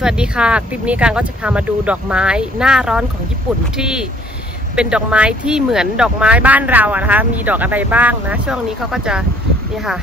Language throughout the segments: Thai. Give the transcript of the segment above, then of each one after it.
สวัสดีค่ะคลิปนี้การก็จะพามาดูดอกไม้หน้าร้อนของญี่ปุ่นที่เป็นดอกไม้ที่เหมือนดอกไม้บ้านเราอะนะคะมีดอกอะไรบ้างนะ ช่วงนี้เขาก็จะนี่ค่ะ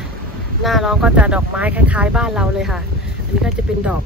หน้าร้อนก็จะดอกไม้คล้ายๆ บ้านเราเลยค่ะ อันนี้ก็จะเป็นดอก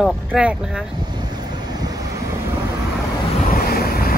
ดอกแรกนะคะ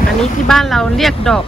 อันนี้ที่บ้านเราเรียกดอก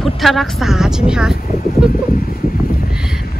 พุทธรักษาใช่ไหมคะ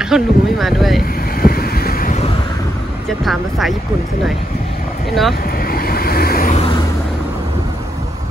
อ้าวลุงไม่มาด้วย จะถามภาษาญี่ปุ่นซะหน่อย นี่เนาะ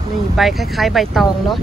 นี่ใบคล้ายๆ ใบตองเนาะ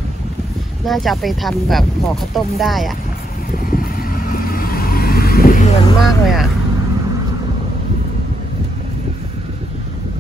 น่าจะไปทำแบบห่อข้าวต้มได้อะเหมือนมากเลยอะ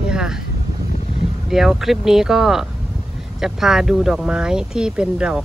นี่ค่ะ เดี๋ยวคลิปนี้ก็จะพาดูดอกไม้ที่เป็นดอก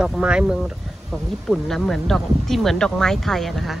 ดอกไม้เมืองของญี่ปุ่นนะเหมือนดอกที่เหมือนดอกไม้ไทยอะนะคะ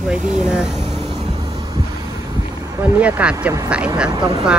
สวยดีนะ วันนี้อากาศแจ่มใสนะ ท้องฟ้า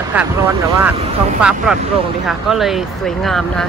อากาศร้อนแต่ว่า ท้องฟ้าปลอดโปร่งดีค่ะ ก็เลยสวยงามนะ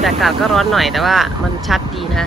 แต่อากาศก็ร้อนหน่อยแต่ว่ามันชัดดีนะ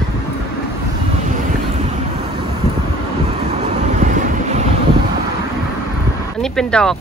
อันนี้เป็นดอก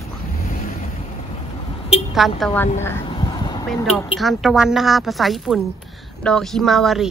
ทานตะวันนะคะเป็นดอกทานตะวันนะคะ ภาษาญี่ปุ่น ดอกฮิมาวาริ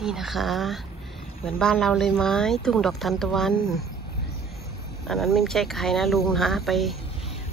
นี่นะคะ เหมือนบ้านเราเลยไหมทุ่งดอกทานตะวัน อันนั้นไม่ใช่ใครนะลุงนะไป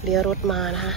เลี้ยรถมานะคะ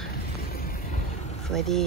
สวยดี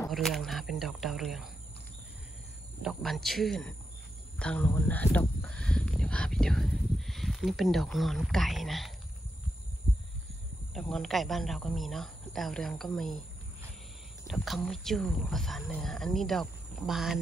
ดาวเรืองนะเป็นดอกดาวเรือง ดอกบานชื่น ทางโน้นนะดอก เดี๋ยวพาไปดู นี่เป็นดอกงอนไก่นะ ดอกงอนไก่บ้านเราก็มีเนาะดาวเรืองก็มี ดอกคำมุจูภาษาเหนือ อันนี้ดอกบาน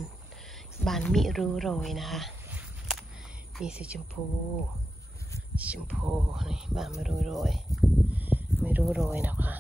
บานมิรู้โรยนะคะ มีสีชมพูชมพูนี่บานไม่รู้โรย ไม่รู้โรยนะคะ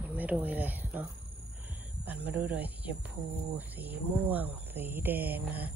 มันไม่โรยเลยเนาะบานไม่รู้โรยสีชมพูสีม่วง สีแดงนะ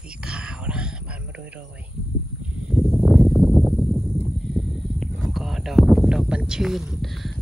สีขาวนะบานไม่รู้โรย แล้ว ก็ดอกดอกบันชื่น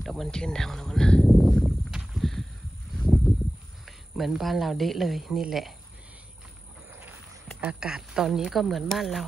ดอกบันชื่นทางโน้นนะเหมือนบ้านเราเดะเลยนี่แหละ อากาศตอนนี้ก็เหมือนบ้านเรา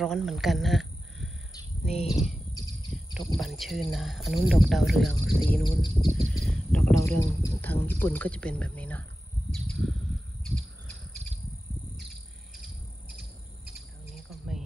ร้อนเหมือนกันนะ นี่ดอกบันชื่นนะอันนู้นดอกดาวเรืองสีนู้น ดอกดาวเรืองทางญี่ปุ่นก็จะเป็นแบบนี้เนาะทางนี้ก็มี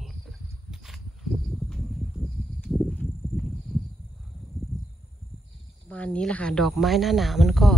บ้านนี้แหละค่ะ ดอกไม้หน้าหนาวมันก็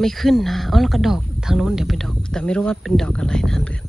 ไม่ขึ้นนะอ๋อแล้วก็ดอกทางนู้นเดี๋ยวไปดอก แต่ไม่รู้ว่าเป็นดอกอะไรนะเดือน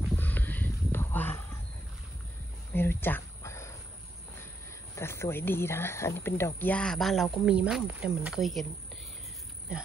เพราะว่า ไม่รู้จัก แต่สวยดีนะ อันนี้เป็นดอกหญ้าบ้านเราก็มีมั้งแต่เหมือนเคยเห็นนะ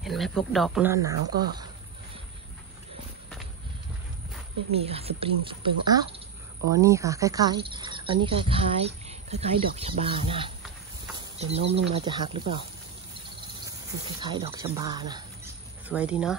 เห็นไหมพวกดอกหน้าหนาวก็ ไม่มีค่ะสปริงสปริงอ้าว อ๋อ นี่ค่ะ คล้ายๆ อันนี้คล้ายๆ คล้าย ๆ ดอกชบานะ เดี๋ยวน้มลงมาจะหักหรือเปล่าคล้ายๆ ดอกชบานะ สวยดีเนาะ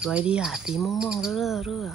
สวยดีอะ สีม่วงๆ เรื่อเรื่อ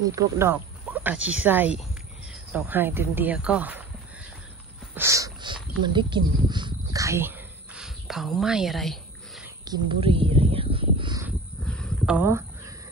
มีพวกดอกอาชิไซ ดอกไฮเดรนเดียก็ มันได้กลิ่นไข่เผาไหม้อะไร กินบุหรี่อะไรเงี้ย อ๋อ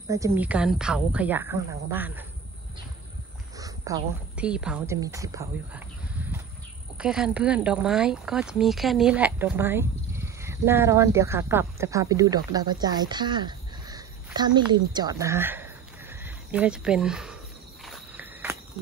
น่าจะมีการเผาขยะข้างหลังบ้าน เผาที่เผาจะมีที่เผาอยู่ค่ะ โอเคคันเพื่อนดอกไม้ก็จะมีแค่นี้แหละดอกไม้ หน้าร้อนเดี๋ยวขากลับจะพาไปดูดอกดาวกระจายถ้า ถ้าไม่ลืมจอดนะคะ นี่ก็จะเป็น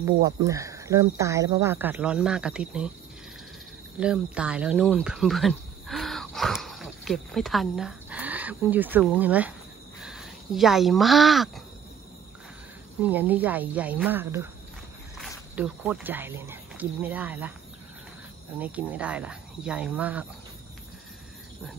บวบนะเริ่มตายแล้วเพราะว่าอากาศร้อนมากอาทิตย์นี้ เริ่มตายแล้วนู่นเพื่อนๆ เก็บไม่ทันนะ มันอยู่สูงเห็นไหมใหญ่มาก นี่อันนี้ใหญ่ใหญ่มากดู ดูโคตรใหญ่เลยเนี่ย กินไม่ได้ละตอนนี้กินไม่ได้ละใหญ่มาก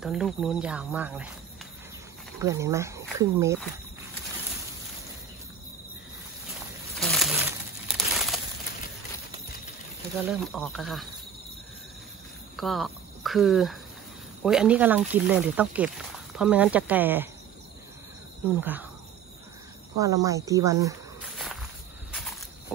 ต้นลูกนู้นยาวมากเลย เพื่อนเห็นไหมครึ่งเมตรนะก็ก็เริ่มออกแล้วค่ะ ก็คือ อ้ยอันนี้กำลังกินเลยเดี๋ยวต้องเก็บ เพราะไม่งั้นจะแก่นู่นค่ะเพราะว่าเราใหม่ทีวัน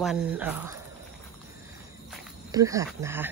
วันเอ่อพฤหัสนะคะ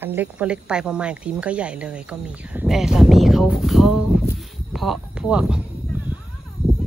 อันเล็กพอเล็กไปประมาณอีกทีมันก็ใหญ่เลยก็มีค่ะแม่สามีเขาเขาเพาะพวก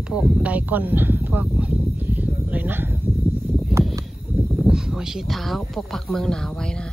พวกไดก้อนพวกอะไรนะหัวชีเท้าพวกผักเมืองหนาวไว้นะ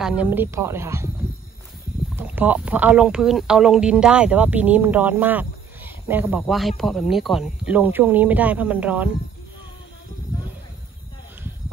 การยังไม่ได้เพาะเลยค่ะ เพาะพราะเอาลงพื้นเอาลงดินได้ แต่ว่าปีนี้มันร้อนมาก แม่ก็บอกว่าให้เพาะแบบนี้ก่อน ลงช่วงนี้ไม่ได้เพราะมันร้อน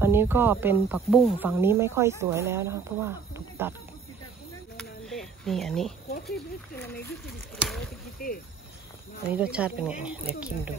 อันนี้ก็เป็นผักบุ้งฝั่งนี้ไม่ค่อยสวยแล้วนะคะเพราะว่าถูกตัด นี่อันนี้ อันนี้รสชาติเป็นไงเดี๋ยวชิมดู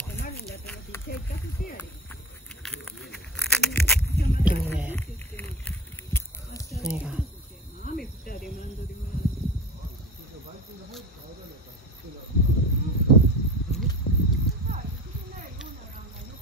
กินไงนี่ค่ะ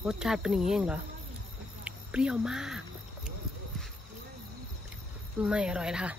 รสชาติเป็นอย่างนี้เองเหรอ เปรี้ยวมาก ไม่อร่อยละค่ะ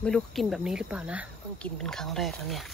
ไม่รู้เขากินแบบนี้หรือเปล่านะเพิ่งกินเป็นครั้งแรกแล้วเนี่ย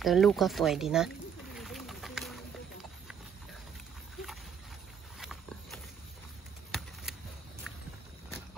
แต่ลูกก็สวยดีนะ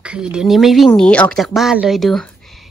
คือเดี๋ยวนี้ไม่วิ่งหนีออกจากบ้านเลยดู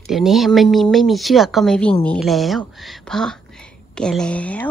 เดี๋ยวนี้ไม่มีไม่มีเชือกก็ไม่วิ่งหนีแล้ว เพราะแก่แล้ว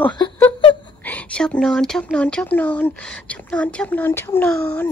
ชอบนอนชอบนอนชอบนอน ชอบนอนชอบนอนชอบนอน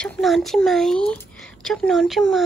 ชอบนอนใช่ไหมชอบนอนใช่ไหม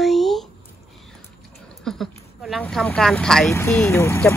กำลังทำการไถที่อยู่จะ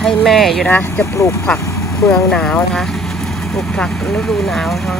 ให้แม่อยู่นะ จะปลูกผักเมืองหนาวนะคะปลูกผักฤดูหนาวนะคะ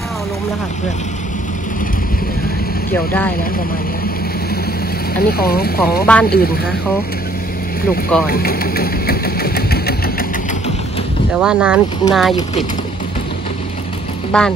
ข้าวล้ม แล้วค่ะเพื่อนเกี่ยวได้แล้วประมาณนี้อันนี้ของของบ้านอื่นฮะเขาปลูกก่อน แต่ว่านานาอยู่ติด บ้าน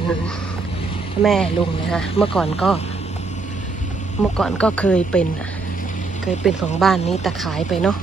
แม่ลุงนะคะเมื่อก่อนก็ เมื่อก่อนก็เคยเป็นเคยเป็นของบ้านนี้แต่ขายไปเนาะ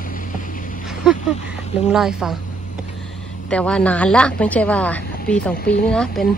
ลุงเล่าให้ฟัง แต่ว่านานละ ไม่ใช่ว่า ปีสองปีนี่นะ เป็น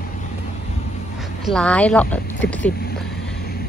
หลายละสิบสิบ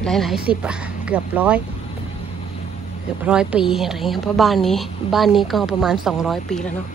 หลายหลายสิบอะเกือบร้อยเกือบร้อยปีอะไรเงี้ยเพราะบ้านนี้ บ้านนี้ก็ประมาณสองร้อยปีแล้วเนาะ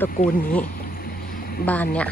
ตระกูลนี้ บ้านเนี้ย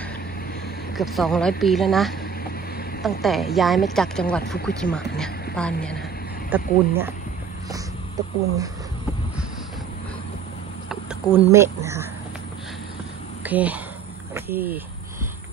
เกือบสองร้อยปีแล้วนะ ตั้งแต่ย้ายมาจากจังหวัดฟุกุชิมะเนี่ยบ้านเนี้ยนะตระกูลเนี้ยตระกูลตระกูลเมะนะคะโอเคที่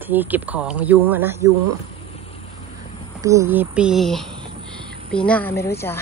ที่เก็บของยุงอะนะยุง ปีปีปีหน้าไม่รู้จะ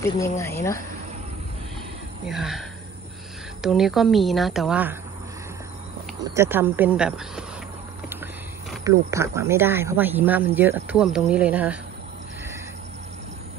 เป็นยังไงเนาะนี่ค่ะ ตรงนี้ก็มีนะ แต่ว่า จะทำเป็นแบบปลูกผักอะไม่ได้ เพราะว่าหิมะมันเยอะท่วมตรงนี้เลยนะคะ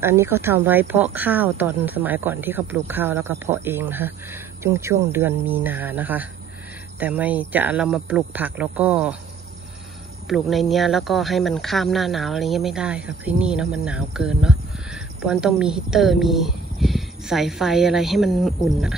อันนี้เขาทำไว้เพาะข้าวตอนสมัยก่อนที่เขาปลูกข้าวแล้วก็เพาะเองนะคะช่วงช่วงเดือนมีนานะคะ แต่ไม่จะเรามาปลูกผักแล้วก็ ปลูกในเนี้ยแล้วก็ให้มันข้ามหน้าหนาวอะไรเงี้ยไม่ได้ครับที่นี่เนาะมันหนาวเกินเนาะเพราะมันต้องมีฮีเตอร์มีสายไฟอะไรให้มันอุ่นอะ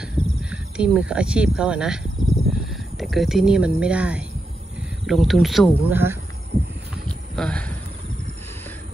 ที่มืออาชีพเขาอะนะ แต่เกิดที่นี่มันไม่ได้ ลงทุนสูงนะคะะ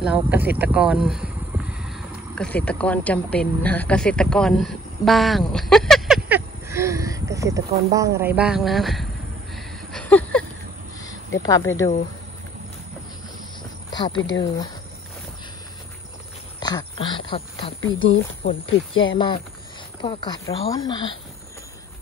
เราเกษตรกร เกษตรกรจำเป็นนะเกษตรกรบ้าง เกษตรกรบ้างอะไรบ้างนะ เดี๋ยวพาไปดู พาไปดู ผักอะผักผักปีนี้ผลผลิตแย่มาก เพราะอากาศร้อนนะ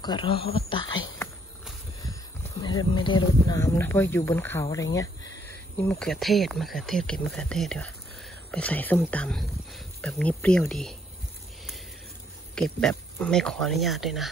กาศร้อนก็ตาย ไม่ได้ไม่ได้รดน้ำนะ เพราะอยู่บนเขาอะไรเงี้ย นี่มะเขือเทศมะเขือเทศเก็บมะเขือเทศดีกว่าไปใส่ส้มตำแบบนี้เปรี้ยวดี เก็บแบบไม่ขออนุญาตเลยนะ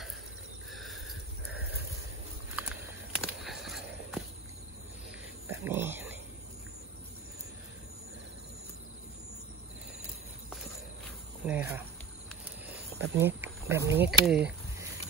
แบบนี้ นี่ค่ะ แบบนี้แบบนี้คือ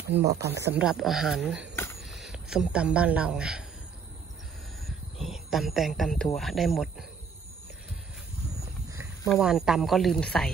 มันเหมาะกับสำหรับอาหารส้มตำบ้านเราไงนี่ตำแตงตำถั่วได้หมด เมื่อวานตำก็ลืมใส่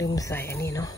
ลืมใส่อันนี้เนาะ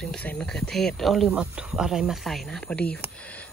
ลืมใส่มะเขือเทศอ้อลืมเอาอะไรมาใส่นะ พอดี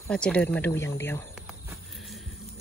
ว่าจะเดินมาดูอย่างเดียว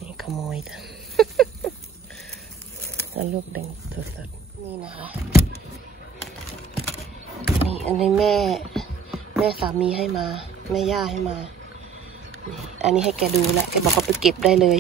นี่ขโมยแล้วลูกแดงสดๆนี่นะคะ นี่อันนี้แม่ แม่สามีให้มา แม่ย่าให้มา อันนี้ให้แกดูแหละแกบอกว่าไปเก็บได้เลย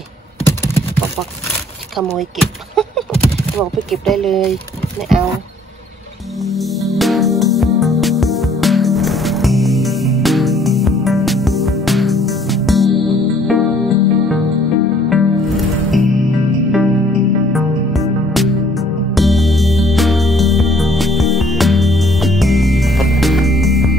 บอกว่าขโมยเก็บ บอกไปเก็บได้เลย ไม่เอา